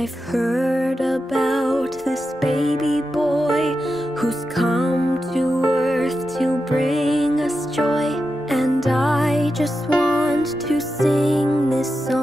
I've heard about this baby boy who's come to earth to bring us joy, and I just want to sing this song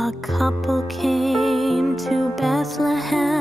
A couple came to Bethlehem,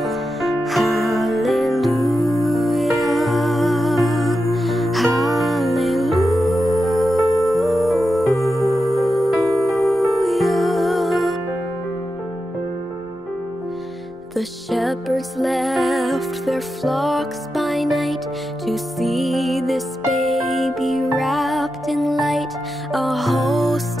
The shepherds left their flocks by night to see this baby wrapped in light. A host